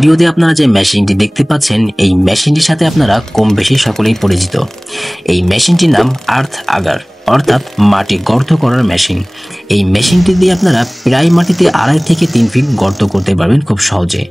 ভিডিওতে আপনারা যে মেশিনটি দেখতে পাচ্ছেন, এই মেশিনটির সাথে আপনারা কম বেশি সকলেই পরিচিত। এই মেশিনটির নাম আর্থ আগার, অর্থাৎ মাটি গর্ত করার মেশিন। এই মেশিনটি দিয়ে আপনারা প্রায় মাটিতে আড়াই থেকে তিন ফিট গর্ত করতে পারবেন খুব সহজে।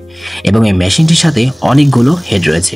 এবং এই মেশিনটির সাথে অনেকগুলো হেড রয়েছে।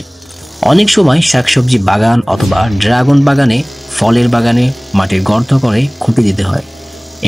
অনেক সময় শাকসবজি বাগান অথবা ড্রাগন বাগানে, ফলের বাগানে মাটির গর্ত করে খুঁটি দিতে হয়।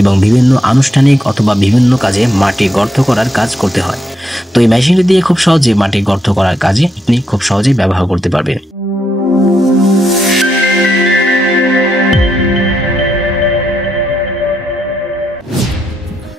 এবং বিভিন্ন আনুষ্ঠানিক অথবা বিভিন্ন কাজে মাটি গর্ত করার কাজ করতে হয়। তো এই মেশিনটি দিয়ে খুব সহজে মাটি গর্ত করার কাজে আপনি খুব সহজেই ব্যবহার করতে পারবেন।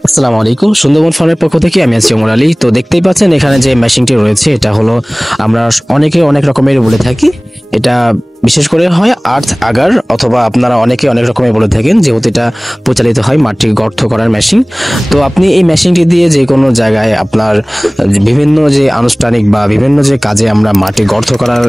আসসালামু আলাইকুম, সুন্দরবন ফার্মের পক্ষ থেকে আমি আছি ওমর আলী। তো দেখতেই পাচ্ছেন এখানে যে মেশিনটি রয়েছে, এটা হলো আমরা অনেকে অনেক রকমের বলে থাকি এটা বিশেষ করে হয় আর্থ আগার, অথবা আপনারা অনেকে অনেক রকমের বলে থাকেন, যেহেতু এটা প্রচালিত হয় মাটি গর্ত করার মেশিন তো আপনি এই মেশিনটি দিয়ে যে কোনো জায়গায় আপনার বিভিন্ন যে আনুষ্ঠানিক বা বিভিন্ন যে কাজে আমরা মাটি গর্ত করার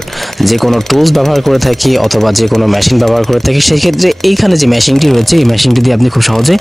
যে কোনো টুলস ব্যবহার করে থাকি, অথবা যে কোনো মেশিন ব্যবহার করে থাকি, সেই ক্ষেত্রে এইখানে যে মেশিনটি রয়েছে, এই মেশিনটি দিয়ে আপনি খুব সহজে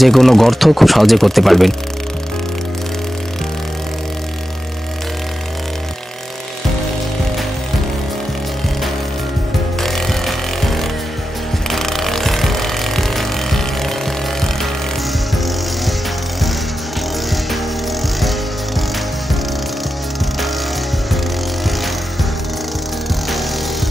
যে কোনো গর্ত খুব সহজে করতে পারবেন।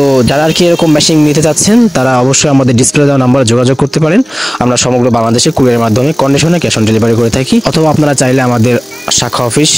তো যারা আর কি এরকম মেশিন নিতে চাচ্ছেন, তারা অবশ্যই আমাদের ডিসপ্লে দেওয়া নাম্বার যোগাযোগ করতে পারেন। আমরা সমগ্র বাংলাদেশে কুরিয়ারের মাধ্যমে কন্ডিশনে ক্যাশ অন ডেলিভারি করে থাকি। অথবা আপনারা চাইলে আমাদের শাখা অফিস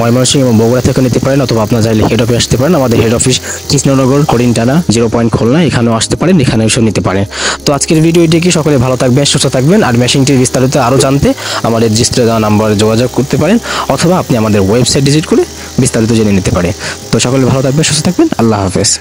ময়মনসিংহ এবং বগুড়া থেকে নিতে পারেন, অথবা আপনারা চাইলে হেড অফিস আসতে পারেন। আমাদের head office Krishnanagar, Harintana zero point Khulna, এখানেও আসতে পারেন এখানে এসেও নিতে পারেন। তো আজকের ভিডিওটি কি? সকলে ভালো থাকবেন, সুস্থ থাকবেন। আর মেশিনটির বিস্তারিত আরও জানতে আমাদের ডিসপ্লে দেওয়া নাম্বারে যোগাযোগ করতে পারেন, অথবা আপনি আমাদের ওয়েবসাইট ভিজিট করে বিস্তারিত জেনে নিতে পারেন। তো সকলে ভালো থাকবেন, সুস্থ থাকবেন। আল্লাহ হাফেজ।